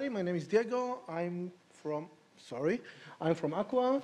everybody. My name is Diego. I'm from, sorry, I'm from Aqua. Uh,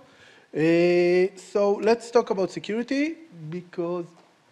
so let's talk about security because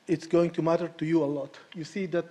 it's going to matter to you a lot. You see that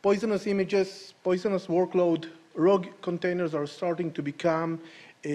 poisonous images, poisonous workload, rogue containers are starting to become uh,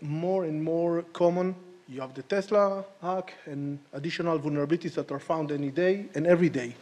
more and more common. You have the Tesla hack and additional vulnerabilities that are found any day and every day.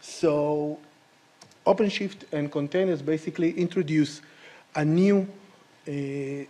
So OpenShift and containers basically introduce a new uh,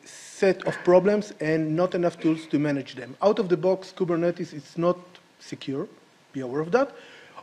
set of problems and not enough tools to manage them. Out of the box, Kubernetes is not secure. Be aware of that.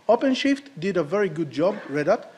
OpenShift did a very good job, Red Hat.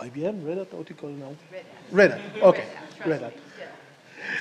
IBM, Red Hat, what do you call it now? Red Hat. Red Hat, okay. Red Hat.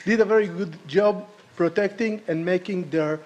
Did a very good job protecting and making their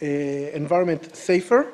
uh, environment safer,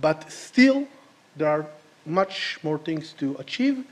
but still there are much more things to achieve.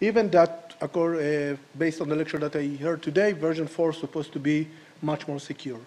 Even that, uh, based on the lecture that I heard today, version 4 is supposed to be much more secure.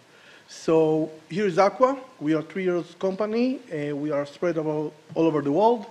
So here is Aqua. We are a three years company. Uh, we are spread all, all over the world,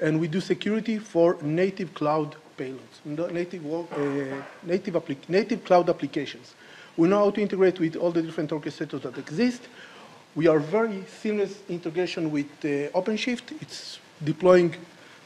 and we do security for native cloud payloads, native, uh, native, native cloud applications. We know how to integrate with all the different orchestrators that exist. We are very seamless integration with uh, OpenShift. It's deploying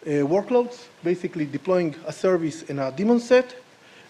workloads, basically deploying a service in a daemon set,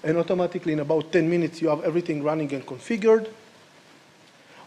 and automatically in about 10 minutes you have everything running and configured.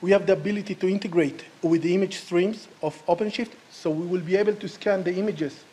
We have the ability to integrate with the image streams of OpenShift, so we will be able to scan the images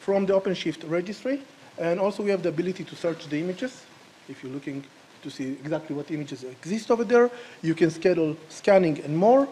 from the OpenShift registry, and also we have the ability to search the images. If you're looking to see exactly what images exist over there, you can schedule scanning and more,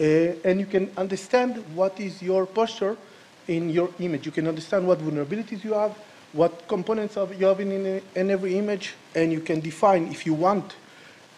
uh, and you can understand what is your posture in your image. You can understand what vulnerabilities you have, what components of you have in, in every image, and you can define if you want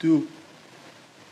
to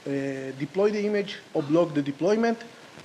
uh, deploy the image or block the deployment.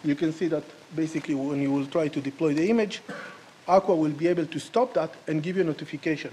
You can see that basically when you will try to deploy the image, Aqua will be able to stop that and give you a notification.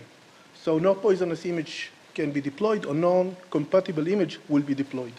So no poisonous image can be deployed or non-compatible image will be deployed.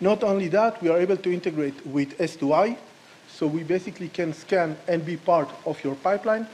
Not only that, we are able to integrate with S2I, so we basically can scan and be part of your pipeline.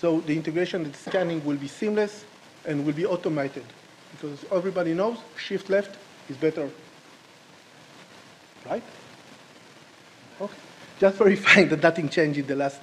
So the integration and scanning will be seamless and will be automated because everybody knows shift left is better. Right? Okay. Just verifying that nothing changed in the last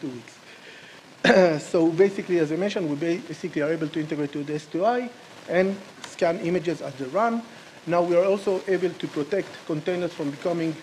two weeks. so basically, as I mentioned, we basically are able to integrate with S2I and scan images as they run. Now we are also able to protect containers from becoming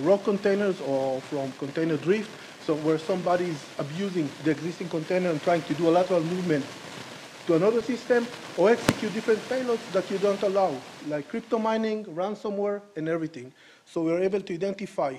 raw containers or from container drift. So where somebody is abusing the existing container and trying to do a lateral movement to another system or execute different payloads that you don't allow, like crypto mining, ransomware, and everything. So we're able to identify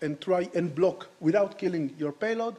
and try and block without killing your payload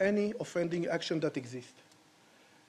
any offending action that exists.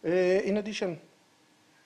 Uh, in addition,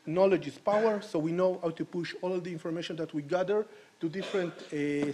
knowledge is power, so we know how to push all of the information that we gather to different uh,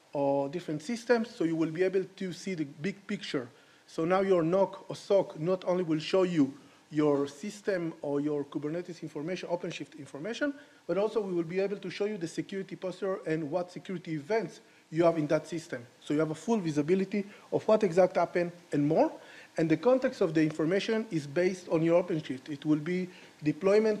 or different systems, so you will be able to see the big picture. So now your NOC or SOC not only will show you your system or your Kubernetes information, OpenShift information, but also we will be able to show you the security posture and what security events you have in that system. So you have a full visibility of what exactly happened and more. And the context of the information is based on your OpenShift. It will be deployment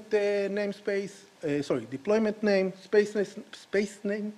uh, namespace, uh, sorry, deployment name, space, space name,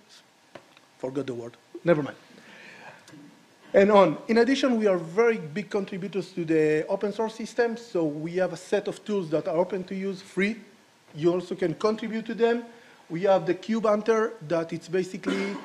forgot the word, never mind. And on. In addition, we are very big contributors to the open source system, so we have a set of tools that are open to use, free. You also can contribute to them. We have the KubeHunter that it's basically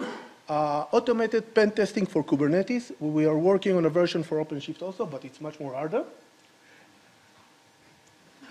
uh, automated pen testing for Kubernetes. We are working on a version for OpenShift also, but it's much more harder.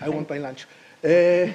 I want my lunch. Uh,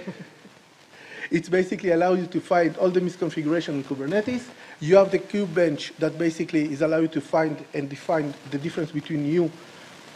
it basically allows you to find all the misconfiguration in Kubernetes. You have the kubebench that basically is allow you to find and define the difference between you,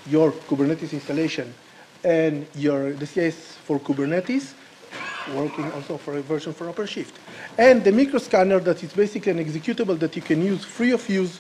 your Kubernetes installation, and your the CS for Kubernetes, working also for a version for OpenShift. And the microscanner that is basically an executable that you can use free of use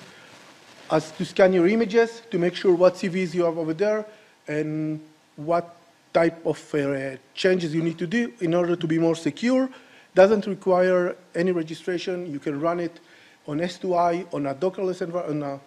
as to scan your images to make sure what CVs you have over there and what type of uh, changes you need to do in order to be more secure. Doesn't require any registration. You can run it on S2I, on a Dockerless environment,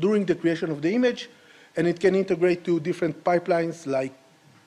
during the creation of the image, and it can integrate to different pipelines like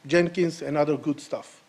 Jenkins and other good stuff.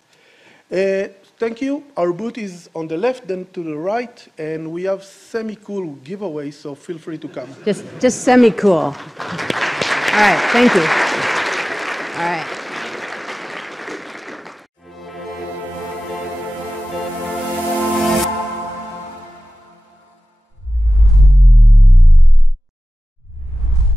Uh, thank you. Our booth is on the left, then to the right, and we have semi-cool giveaways, so feel free to come. Just, just semi-cool. All right, thank you. All right.